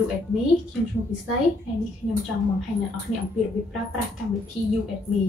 UAdme ខ្ញុំឈ្មោះពិសីថ្ងៃនេះខ្ញុំចង់បង្ហាញអ្នកនរគ្នាអំពីរបៀបប្រើប្រាស់កម្មវិធី UAdme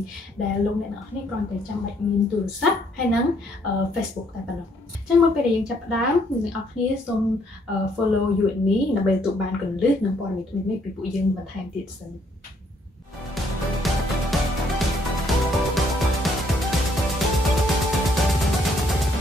ដែលលោកអ្នកនរគ្នាគ្រាន់តែចាំបាច់មានទូរស័ព្ទហើយនិង Facebook តែប៉ុណ្ណោះអញ្ចឹងមកពេលដែលយើងចាប់ផ្ដើមអ្នកនរគ្នាសូម follow UAdme ដើម្បីទទួលបានគន្លឹះនិងព័ត៌មានថ្មីៗពីពួកយើងបន្ថែមទៀតសិន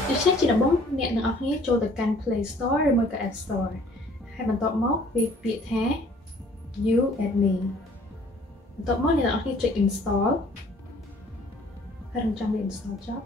ដូច្នេះជាដំបូងអ្នកទាំងអស់គ្នាចូលទៅកាន់ Play Store ឬមួយក៏ App Store ហើយបន្ទាប់មកវាពាក្យថា you add me បន្ទាប់មកអ្នកទាំងអស់គ្នាចុច install ហើយរំចាំវា install ចប់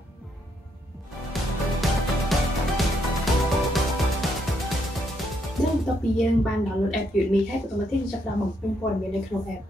នឹងបន្ទាប់ពីយើងបាន download app Udemy ហើយបន្តមកទៀតយើងចាប់ផ្ដើមបំពេញព័ត៌មាននៅក្នុង app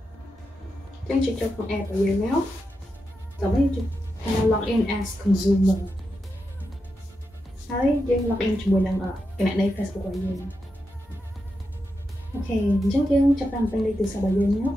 អញ្ចឹងចុចចូលក្នុង app របស់យើងមកតោះយើងចុច log in as consumer ហើយយើង log in ជាមួយនឹងគណនី Facebook របស់យើង អូខេអញ្ចឹងយើងចាប់តាមពេញលេខទូរស័ព្ទរបស់យើងមក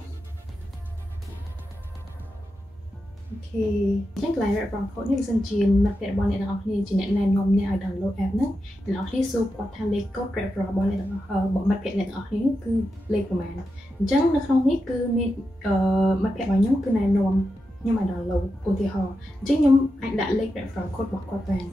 អូខេអញ្ចឹងកន្លែង referral code នេះវាសិនជាមិត្តភ័ក្តិរបស់អ្នកទាំងអស់គ្នាជាអ្នកណែនាំអ្នកឲ្យ download app ហ្នឹងអ្នកទាំងអស់គ្នាសួរគាត់ថាលេខ code referral របស់អ្នកទាំងអស់របស់មិត្តភ័ក្តិអ្នកទាំងអស់គ្នាគឺលេខប្រមាណអញ្ចឹងនៅក្នុងនេះគឺមានអឺមិត្តភ័ក្តិរបស់ខ្ញុំគឺណែនាំខ្ញុំឲ្យ download ឧទាហរណ៍អញ្ចឹងខ្ញុំអាចដាក់លេខ referral code របស់គាត់បាន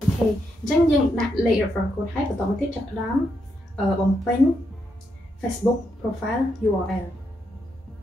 អូខេអញ្ចឹងយើងដាក់លេខ referral code ហើយបន្តមកទៀតចាប់ផ្ដើមបំពេញ Facebook profile URL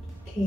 អូខេ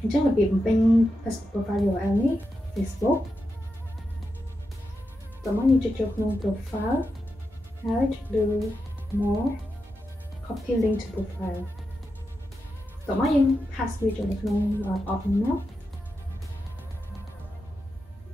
អញ្ចឹងរបៀបបំពេញ Facebook profile URL នេះ Facebook តោះមកយើងចុចចូលក្នុង profile ហើយចុចលើ more copy link to profile តោះមកយើង paste វាចូលនៅក្នុង option មក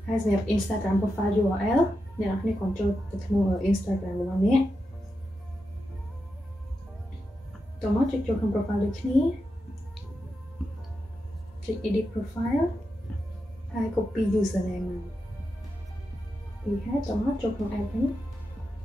ហើយសម្រាប់ Instagram profile URL អ្នកនរគ្នាគាត់ចូលទៅក្នុង Instagram របស់អ្នក តោះមកចុចចូលក្នុង profile ដូចគ្នាចុច edit profile ហើយ copy username មកពីហើយតោះមកចូលក្នុង app នេះ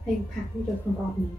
ហើយផាក់វាចូលក្នុង box នេះ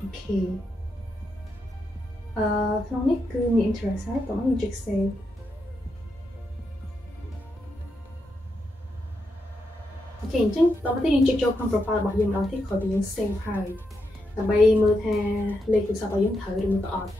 OK អឺក្នុងនេះគឺមាន interest ហើយតោះមកយើងចុច save OK អញ្ចឹងតទៅទៀតយើងចុចចូលក្នុង profile របស់យើងម្ដងទៀតក្រោយពីយើង save ហើយ ដើម្បីមើលថាលេខទូរស័ព្ទរបស់យើងត្រូវឬក៏អត់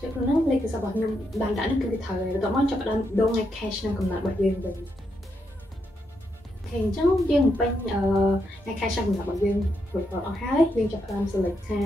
ចុចក្នុងហ្នឹងលេខទូរស័ព្ទរបស់ខ្ញុំបានដាក់នេះគឺវាត្រូវហើយបន្ទាប់មកចាប់ផ្ដើមដូងឯ cache ក្នុងកំណត់របស់យើងវិញ OK អញ្ចឹងយើងបំពេញអឺឯ cache ក្នុងកំណត់របស់យើងរួចរាល់អស់ហើយយើងចាប់ផ្ដើម select ថា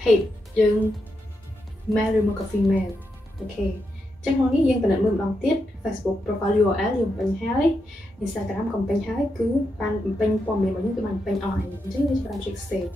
ភេទយើង male ឬមកក៏ female OK ចឹងក្នុងនេះយើងពិនិត្យមើលម្ដងទៀត Facebook profile URL យើងបំពេញហើយ Instagram ក៏បំពេញហើយគឺបានបំពេញព័ត៌មានរបស់យើងគឺបានបំពេញអស់ហើយអញ្ចឹងយើងចាប់ផ្ដើមចុច save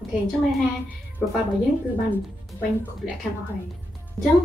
OK អញ្ចឹងមានថា profile របស់យើងគឺបានបំពេញគ្រប់លក្ខខណ្ឌអស់ហើយអញ្ចឹង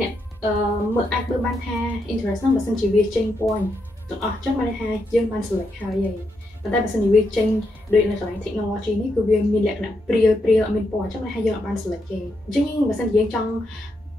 អ្នកអឺមើលអាចមើលបានថា interest ហ្នឹងបើសិនជាវាចេញ point ទាំងអស់អញ្ចឹងបានថាយើងបាន select ហើយហើយប៉ុន្តែបើសិនជាវាចេញដូចនៅកន្លែង technology នេះគឺវាមានលក្ខណៈព្រាលព្រាលអត់មានពណ៌អញ្ចឹងថាយើងអត់បាន select ទេអញ្ចឹងយើងបើសិនជាយើងចង់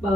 បើ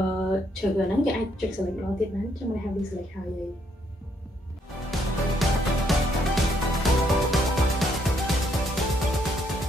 ជ្រើសរើសហ្នឹងយើងអាចចុច select ម្ដងទៀតបានអញ្ចឹងបានថាវា select ហើយហើយ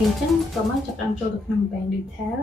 អញ្ចឹងក៏មកចាប់តាមចូលទៅក្នុង bank detail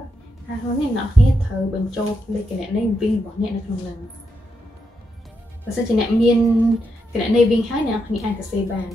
ហើយខ្លួននេះអ្នកនរគ្នាត្រូវបញ្ចូលលេខគណនី Wing របស់អ្នកនៅក្នុងហ្នឹងបើសិនជាអ្នកមានគណនី Wing ហើយអ្នកនរគ្នាអាចទៅសេបាន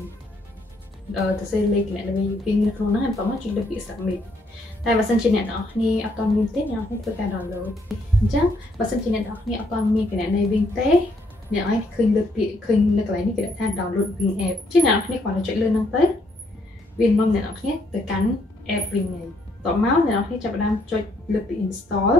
អឺទៅសេលេខគណនី Wing នៅក្នុងហ្នឹងហើយបន្តមកចុចលើពាក្យ submit តែបើសិនជាអ្នកទាំងអស់គ្នាអត់ទាន់មានទេអ្នកទាំងអស់គ្នាធ្វើការ download អញ្ចឹងបើសិនជាអ្នកទាំងអស់គ្នាអត់ទាន់មានគណនី Wing ទេអ្នកឲ្យឃើញលើពាក្យឃើញនៅកន្លែងនេះគេដាក់ថា download Wing app ជាអ្នកទាំងអស់គ្នាគ្រាន់តែចុចលើហ្នឹងទៅវានាំអ្នកទាំងអស់គ្នាទៅកាន់ app Wing ហើយតមកអ្នកនរគ្នាចាប់ផ្ដើមចុចលើពី install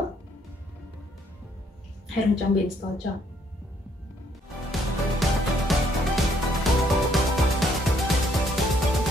ហើយរំចាំវា install ចប់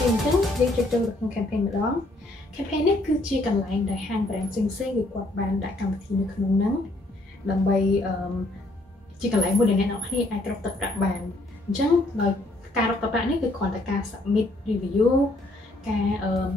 អញ្ចឹងយើងចុចចូលទៅក្នុង campaign ម្ដង campaign នេះគឺជាកន្លែងដែលហាង brand ផ្សេងៗគឺគាត់បានដាក់កម្មវិធីនៅក្នុងហ្នឹងដើម្បីអឺជាកន្លែងមួយដែលអ្នកនរគ្នាអាចរកទឹកប្រាក់បានអញ្ចឹងដោយការរកទឹកប្រាក់នេះគឺគ្រាន់តែការ submit review ការអឺ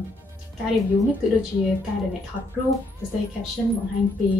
ការ review នេះគឺដូចជាការដែលអ្នកថតរូបសរសេរ caption បង្ហាញពី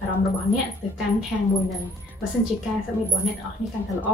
អារម្មណ៍របស់អ្នកទៅកាន់ខាងមួយហ្នឹងបើសិនជាការ submit របស់អ្នកទាំងអស់គ្នាកាន់តែល្អ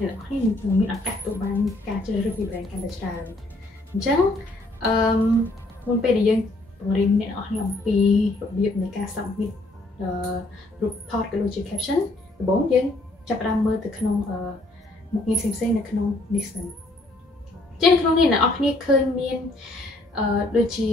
អ្នកទាំងអស់គ្នានឹងមានឱកាសទទួលបានការជ្រើសរើសពី brand កាន់តែច្រើនអញ្ចឹងអឺមុនពេលដែលយើងបង្រៀនអ្នកទាំងអស់គ្នាអំពីរបៀបនៃការ submit អឺរូបថតក៏ដូចជា caption ដំបូងយើងចាប់ផ្ដើមមើលទៅក្នុងអឺមុខងារផ្សេងៗនៅក្នុងនេះសិនចឹងក្នុងនេះអ្នកនរគ្នាឃើញមាន អអឺដូចជា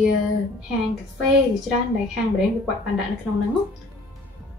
ហាងកាហ្វេជាច្រើនដែលហាង brand វាគាត់បានដាក់នៅក្នុងហ្នឹង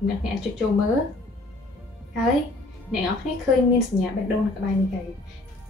អ្នកអ្នកអាចចុចចូលមើលហើយអ្នកនរគ្នាឃើញមានសញ្ញាបេះដូងនៅក្បែរនេះហើយ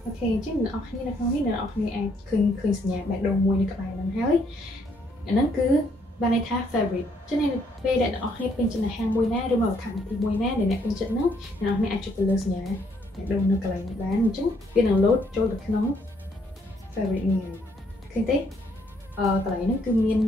អូខេអញ្ចឹងអ្នកនរគ្នានៅក្នុងនេះអ្នកនរគ្នាអាចឃើញឃើញសញ្ញាបេះដូងមួយនៅក្បែរហ្នឹងហើយអាហ្នឹងគឺបានន័យថា favorite ចឹងនៅពេលដែលអ្នកនរគ្នាពេញចិត្តនៅហាងមួយណាឬមកកម្មវិធីមួយណាដែលអ្នកពេញចិត្តហ្នឹងអ្នកនរគ្នាអាចចុចទៅលើសញ្ញាបេះដូងនៅកន្លែងនេះបានអញ្ចឹងវានឹង load ចូលទៅក្នុង favorite នេះឃើញទេអឺ កន្លែងហ្នឹងគឺមាន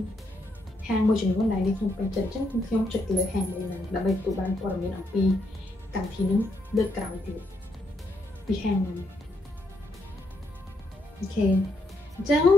ហាងមួយចំនួនដែលនេះខ្ញុំពេញចិត្តអញ្ចឹងខ្ញុំចុចទៅលើហាងមួយហ្នឹងដើម្បីទទួលបានព័ត៌មានអំពីកម្មវិធីហ្នឹងលើកក្រោយទៀតពីហាងហ្នឹងអូខេអញ្ចឹងឥ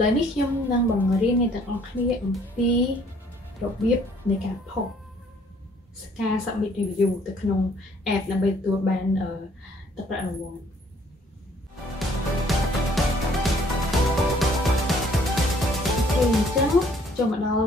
ឡូវនេះខ្ញុំនឹងបង្រៀនអ្នកទាំងអស់គ្នាអំពីរបៀបនៃការផុសការ submit review ទៅក្នុង app ដើម្បីទទួលបានទឹកប្រាក់រង្វាន់ អញ្ចឹងចូលមកដល់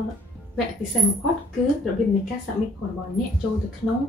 វគ្គពិសេសបំផុតគឺរបៀបនៃការ submit ផលរបស់អ្នកចូលទៅក្នុង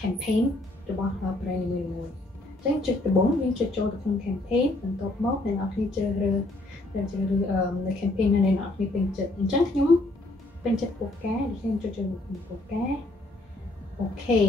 campaign របស់ brand នីមួយៗអញ្ចឹងចុចដំបូងយើងចុចចូលទៅក្នុង campaign បន្ទាប់មកអ្នកនរគ្នាជ្រើសរើសជ្រើសរើសនៅ campaign ណាអ្នកនរគ្នាពេញចិត្តអញ្ចឹងខ្ញុំពេញចិត្តពូកាខ្ញុំចុចចូលក្នុងពូកាអូខេ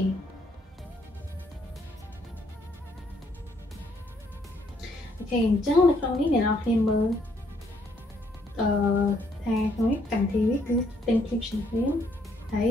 អូខេអញ្ចឹងនៅក្នុងនេះអ្នកនរគ្នាមើលអឺ ថាក្នុងនេះកម្មវិធីនេះគឺ Think Clip ឆ្នាំហើយ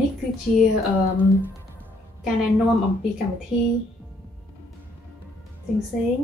នេះគឺជាអឺការណែនាំអំពីកម្មវិធីផ្សេងផ្សេង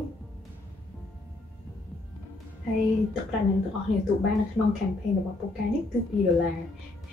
ហើយទឹកប្រាក់នឹងទាំងអស់គ្នាទូបាននៅក្នុង campaign របស់ពូកានេះគឺ2ដុល្លារ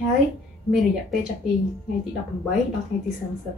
ហើយមានរយៈពេលចាប់ពីថ្ងៃទី18ដល់ថ្ងៃទី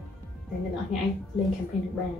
30ដែលអ្នកនរគ្នាអាចលេង campaign នេះបាន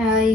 ហើយ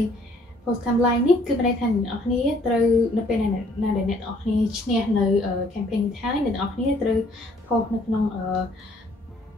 post timeline នេះគឺបានន័យថាអ្នកនរគ្នាត្រូវនៅពេលណាណាដែលអ្នកនរគ្នាឈ្នះនៅ campaign នេះហើយអ្នកនរគ្នាត្រូវ post នៅក្នុង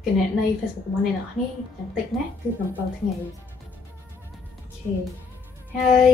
គណនី Facebook របស់អ្នកនរគ្នាយ៉ាងតិចណាគឺ7ថ្ងៃអូខេហើយ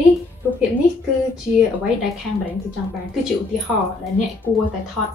នេះរូបភាពនេះគឺជាអ្វីដែលខាង brand គឺចង់បានគឺជាឧទាហរណ៍ដែលអ្នកគួរតែថត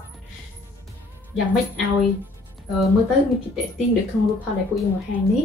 យ៉ាងម៉េចឲ្យមើលទៅមានភាពតេទីងដូចក្នុងរូបថតដែលពួកយើងបង្ហាញនេះ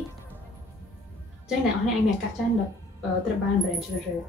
អញ្ចឹងអ្នកនរអាចមានឱកាសច្រើនដល់ ត្រូវបាន brand ជ្រើសរើស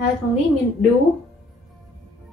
ហើយក្នុងនេះមាន do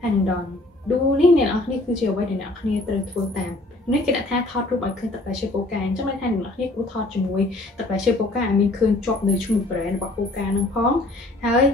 and don't do នេះអ្នកនរគ្នាគឺជាអ្វីដែលអ្នកនរគ្នាត្រូវធ្វើតាមនេះគេដាក់ថាថតរូបឲ្យឃើញទឹកផ្លែឈើពូកាអញ្ចឹងន័យថាអ្នកនរគ្នាគួរថតជាមួយទឹកផ្លែឈើពូកាឲ្យមានឃើញជាប់នៅឈ្មោះ brand របស់ពូកានឹងផងហើយ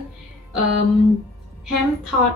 អឺហាមថត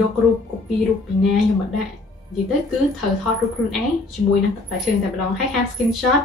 យករូប copy រូបពីណាយកមកដាក់និយាយទៅគឺត្រូវថតរូបខ្លួនឯងជាមួយនឹងទឹកផ្លែឈើតែម្ដងហើយហាម screenshot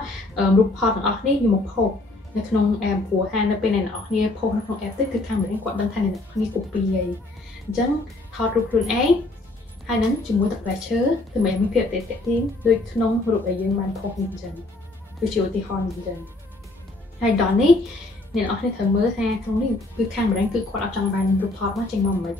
រូបផតទាំងអស់នេះយកមកផុស នៅក្នុង app ព្រោះថានៅពេលអ្នកនរគ្នាផុសនៅក្នុង app ទៅគឺខាងម្នាក់គាត់ដឹងថាអ្នកនរគ្នា copy ហើយអញ្ចឹងថតរូបខ្លួនឯងហើយនឹងជាមួយទឹកផ្លែឈើគឺមិនមានភាពតេតទៀងដូចក្នុងរូបដែលយើងបានផុសនេះអញ្ចឹងគឺជាឧទាហរណ៍នេះអញ្ចឹងហើយដល់នេះអ្នកនរគ្នាត្រូវមើលថាក្នុងនេះគឺខាង brand គឺគាត់អត់ចង់បានរូបថតមកចេញមកមិន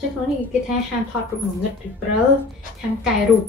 ចឹងក្នុងនេះគេថាហាមថតរូបងងឹតឬព្រិលហាមកែរូប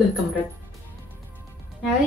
លើកម្រិតហើយ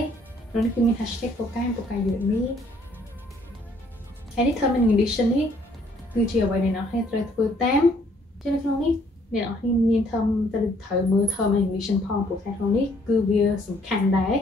ក្នុងនេះគឺមាន hashtag ពូកាពូកាយូមី ហើយនេះ term and condition នេះគឺជាអ្វីដែលអ្នកនរគ្នាត្រូវធ្វើតាមចឹងនៅក្នុងនេះអ្នកនរគ្នាមាន term ត្រូវត្រូវមើល term and condition ផងព្រោះថាក្នុងនេះគឺវាសំខាន់ដែរ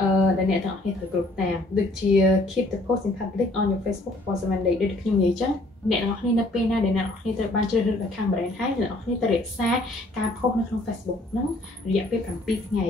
អឺដែលអ្នកទាំងអស់គ្នាត្រូវគ្រប់តាមដូចជា keep the post in public on your Facebook for 7 days ដូចខ្ញុំនិយាយចឹងអ្នកទាំងអស់គ្នានៅពេលណាដែលអ្នកទាំងអស់គ្នាត្រូវបានជ្រើសរើសដោយខាង brand ហើយអ្នកទាំងអស់គ្នាត្រូវរក្សាការ post នៅក្នុង Facebook ហ្នឹងរយៈពេល7ថ្ងៃ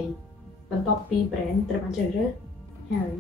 បន្ទាប់ពី brand ត្រូវបានជ្រើសរើសហើយ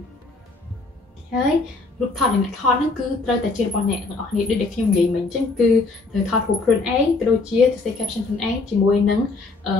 ហើយរូបថតដែលអ្នកថតហ្នឹងគឺត្រូវតែជារបស់អ្នកទាំងអស់គ្នាដូចដែលខ្ញុំនិយាយមិញអញ្ចឹងគឺត្រូវថតរូបខ្លួនឯងក៏ដូចជាសរសេរ caption ខ្លួនឯងជាមួយនឹងអឺ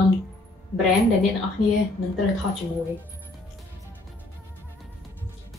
brand ដែលអ្នកទាំងអស់គ្នានឹងត្រូវថតជាមួយ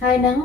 ហើយនឹង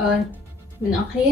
អឺអ្នកនរគ្នា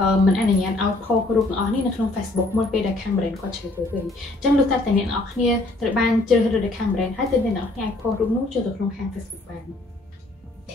អឺមិនអនុញ្ញាតឲ្យផុសរូបទាំងអស់នេះនៅក្នុង Facebook មុនពេលដែលខាង brand គាត់ជ្រើសរើសវិញអញ្ចឹងលុះតែតែអ្នកនរគ្នាត្រូវបានជ្រើសរើសដោយខាង brand ហើយទើបអ្នកនរគ្នាអាចផុសរូបនោះចូលទៅក្នុងខាង Facebook បានអូ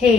ខេ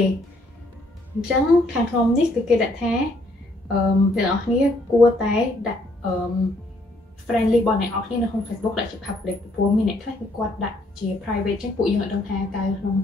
អញ្ចឹងខាងក្នុងនេះគឺគេដាក់ថាអឺអ្នកនរគ្នាគួរតែដាក់អឺ friendly របស់អ្នកនរគ្នានៅក្នុង Facebook ដាក់ជា public ព្រោះមានអ្នកខ្លះគឺគាត់ដាក់ជា private ចឹងពួកយើងអត់ដឹងថាតើក្នុង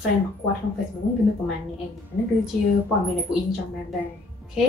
friend របស់គាត់ក្នុង Facebook គឺមានប្រហែលអ្នកឯងហ្នឹងគឺជាព័ត៌មានដែលពួកយើងចង់បានដែរអូខេ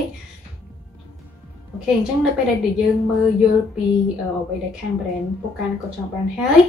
អូខេអញ្ចឹងនៅពេលដែលយើងមើលយល់ពីអ្វីដែលខាង brand ពួកកាន់គាត់ចង់បានហើយ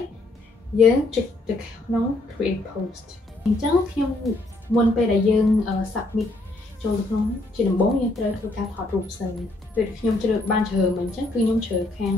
យើងចុចទៅក្នុង create post អញ្ចឹងខ្ញុំ មុនពេលដែលយើង submit ចូលទៅក្នុងជាដំបូងយើងត្រូវធ្វើការថតរូបសិនដូចខ្ញុំជ្រើសបានជ្រើសមិនអញ្ចឹងគឺខ្ញុំជ្រើសខាង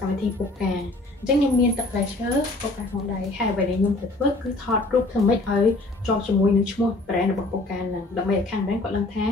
កម្មវិធីពូកាអញ្ចឹងខ្ញុំមានទឹក pleasure ពូកាក្នុងដៃហើយអ្វីដែលខ្ញុំត្រូវធ្វើគឺថតរូបធ្វើម៉េចឲ្យជាប់ជាមួយនឹងឈ្មោះ brand របស់ពូកាហ្នឹងដើម្បីឲ្យខាង brand គាត់ដឹងថា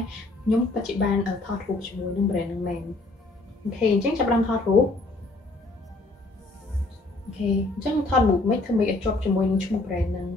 ខ្ញុំពិតជាបានថតរូបជាមួយនឹង brand ហ្នឹងមែនអូខេអញ្ចឹងចាប់ផ្ដើមថតរូបOK អញ្ចឹងថតរូបមិនធ្វើម៉េចឲ្យជាប់ជាមួយនឹងឈ្មោះ brand ហ្នឹង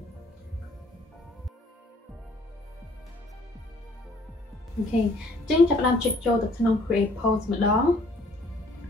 OK អញ្ចឹងចាប់ផ្ដើមចុចចូលទៅក្នុង create post ម្ដង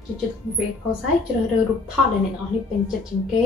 ចុចចុច create post ហើយជ្រើសរើសរូបថតដែលអ្នកនរនេះពេញចិត្តជាងគេ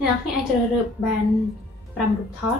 អ្នកនរនេះអាចជ្រើសរើសបាន5រូបថត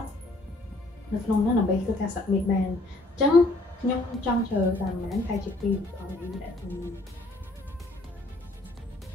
នៅក្នុងនោះដើម្បីធ្វើការ submit បានអញ្ចឹងខ្ញុំចង់ជ្រើសតាមមែនតែជា2រូបថតនេះដែលខ្ញុំ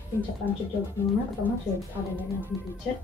ខ្ញុំចាប់បានចុចចូលក្នុងនោះបន្តមកជ្រើសថតដែលអ្នកនរនេះពេញចិត្ត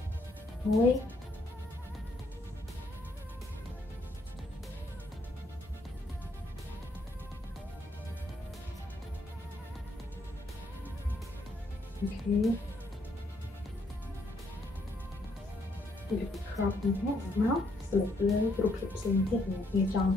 មួយអូខេវា crop នេះមក select លើរូបភាពផ្សេងទៀតដែលគេចង់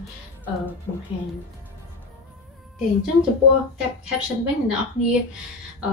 អឺបង្ហាញគេអញ្ចឹងចំពោះ caption វិញអ្នកនរគ្នាអឺ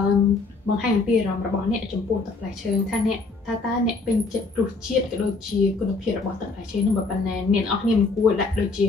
បង្ហាញអំពីអារម្មណ៍របស់អ្នកចំពោះទឹកផ្លែឈើថាអ្នកថាតើអ្នកពេញចិត្តរសជាតិក៏ដូចជាគុណភាពរបស់ទឹកផ្លែឈើនោះប៉ុណ្ណាអ្នកនរគ្នាមិនគួរដាក់ដូចជា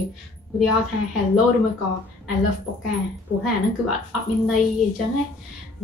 ឧទាហរណ៍ថា hello ឬមួយក៏ I love Poka ព្រោះថាអាហ្នឹងគឺអត់អត់មានន័យអីចឹងណា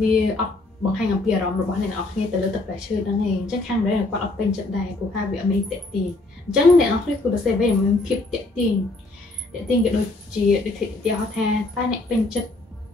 វាអត់ បង្ហាញអំពីអារម្មណ៍របស់អ្នកនរគ្នាទៅលើទឹកផ្លែឈើហ្នឹងឯងអញ្ចឹងខាង brand គាត់អត់ពេញចិត្តដែរព្រោះថាវាអត់មានតេទីអញ្ចឹងអ្នកនរគ្នាគួរតែ save វាមានភាពតេទីតេទីក៏ដូចជាដូចឧទាហរណ៍ថាតើអ្នកពេញចិត្ត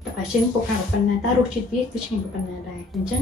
ទឹកផ្លែឈើពួកខាងប៉ុណ្ណាតើរសជាតិវាគឺឆ្ងាញ់ប៉ុណ្ណាដែរអញ្ចឹង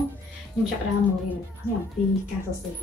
ខ្ញុំចាប់ផ្ដើមមករៀនគ្នាអំពីការសរសេរ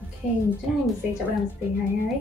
អូខេអញ្ចឹងខ្ញុំសរសេរចាប់ផ្ដើមសរសេរហើយហើយ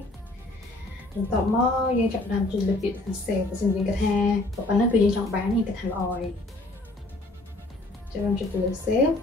បន្ទាប់មកយើងចាប់ផ្ដើមជួយលើកពាក្យថា save បើមិនយើងគិតថាប៉ុណ្ណឹងគឺយើងចង់បានយើងគិតថាល្អហើយ ចាំជិះទៅលើ save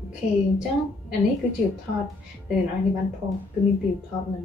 អូខេអញ្ចឹងអានេះគឺជាថតដែលអ្នកនេះបានផុសគឺមានពីថតហ្នឹង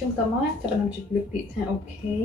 ចុងតមកចាប់បានចុចលើកពាក្យថាអូខេ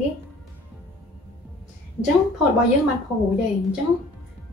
អញ្ចឹងផុសរបស់យើងបានផុសរួចហើយអញ្ចឹង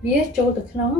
វាចូលទៅក្នុង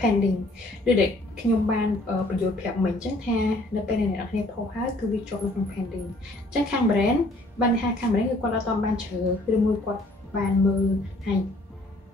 pending ដូចដែលខ្ញុំបានបញ្យល់ប្រាប់មិញអញ្ចឹងថានៅពេលដែលអ្នកនរគ្នាផុសហើយគឺវាជាប់នៅក្នុង pending អញ្ចឹងខាង brand បានថាខាង brand គឺគាត់អត់តាមបានជ្រើឬមួយគាត់ បានមើលហើយ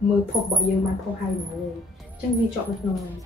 មើលផុសរបស់យើងបានផុសហើយនៅអញ្ចឹងវាជាប់នៅក្នុងហ្នឹង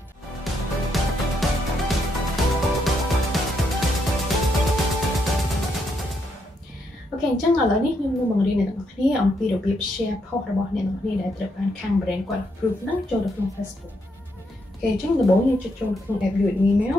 អូខេអញ្ចឹងឥឡូវនេះខ្ញុំនឹងបង្រៀនអ្នកទាំងអស់គ្នាអំពីរបៀប share post របស់អ្នកទាំងអស់គ្នាដែលត្រូវបានខាង brand គាត់ approve ហ្នឹងចូលទៅក្នុង Facebook អូខេអញ្ចឹងដំបូងយើងចុចចូលក្នុង app View Email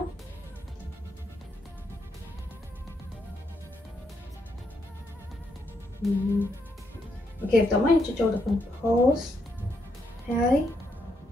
អូ ខេបន្តមកចុចចូលទៅក្នុង post ហើយ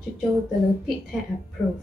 ចុចចូលទៅលើពាក្យថា approve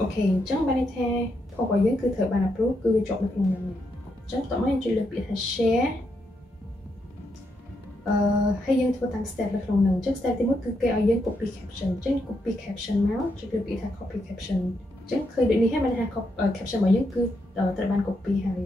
អូខេអញ្ចឹងបានន័យថាផុសរបស់យើងគឺត្រូវបាន approve គឺវាជាប់នៅក្នុងហ្នឹងអញ្ចឹងបន្តមកចុចលើពាក្យថា share អឺហើយយើងធ្វើតាម step នៅក្នុងហ្នឹងអញ្ចឹង step ទី1គឺគេឲ្យយើង copy caption អញ្ចឹង copy caption មកចុចលើពាក្យថា copy caption អញ្ចឹងឃើញដូចនេះហើយបានថា caption របស់យើងគឺត្រូវបាន copy ហើយ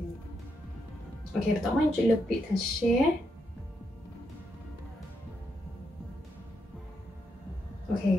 OK បន្តមកចុចលើពាក្យថា share OK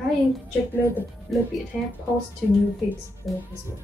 ហើយយើងចុចលើលើពាក្យថា post to new feeds ទៅ Facebook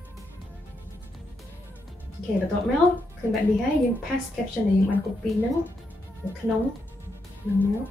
OK បន្ទាប់មកឃើញបែបនេះហើយយើង paste caption ដែលយើងបាន copy ហ្នឹងនៅក្នុងហ្នឹងមក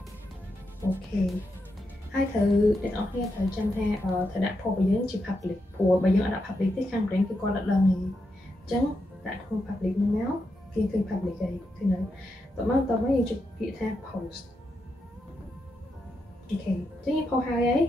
OK ហើយត្រូវអ្នកនរគ្នាត្រូវចាំថាត្រូវដាក់ post របស់យើងជា public ព្រោះបើយើងអត់ដាក់ public ទេខាង brand គឺគាត់អត់ដឹងទេអញ្ចឹងដាក់ក្នុង public ហ្នឹងមកគេឃើញ public ហើយឃើញហើយតោះមកតោះមកយើងចុចពាក្យថា post OK ចឹងយើង post ហើយហើយ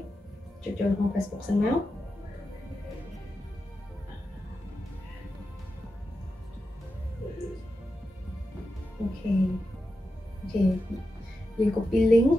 ចុចចូលក្នុង Facebook សិនមក OK OKយើង copy link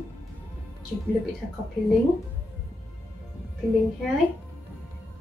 ចុចលើពាក្យថា copy link copy link ហើយ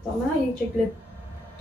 តោះមកយើងចុចលើ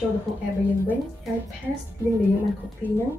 ចូលទៅក្នុង app របស់យើងវិញហើយ paste link ដែលយើងបាន copy ហ្នឹង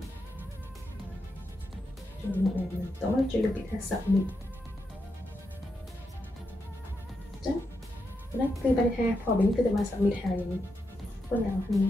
ចូលមក app ហ្នឹងតោះមកចុចលើពាក្យថា submit ណាគឺបញ្ហាផលវិញគឺតែបាន submit ហើយប៉ុណ្ណឹងហ្នឹង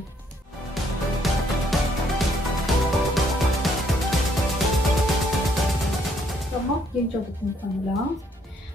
មកយើងចូលទៅក្នុង form ម្ដង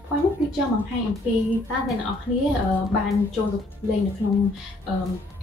point នេះគឺចង់បង្ហាញអំពីតើអ្នកទាំងអស់គ្នាបានចូលទៅលេងនៅក្នុង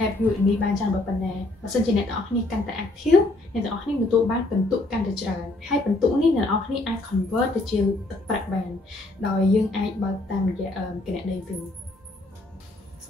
app Udemy បានយ៉ាងប៉ុណ្ណាបើសិនជាអ្នកទាំងអស់គ្នាកាន់តែ active អ្នកទាំងអស់គ្នាទទួលបានពិន្ទុកាន់តែច្រើនហើយពិន្ទុនេះអ្នកទាំងអស់គ្នាអាច convert ទៅជាទឹកប្រាក់បាន ដោយយើងអាចបើកតាមរយៈគណនីវិញ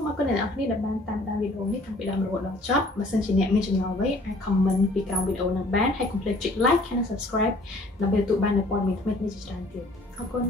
សូមអរគុណអ្នកនរគ្នាដែលបានតាមដានវីដេអូនេះតាំងពីដើមរហូតដល់ចប់បើសិនជាអ្នកមានចំណុចអ្វីអាច comment ពីក្រោមវីដេអូនេះបានហើយកុំភ្លេចចុច like និង subscribe ដើម្បីទទួលបាននូវព័ត៌មានថ្មីៗជាច្រើនទៀតអរគុណ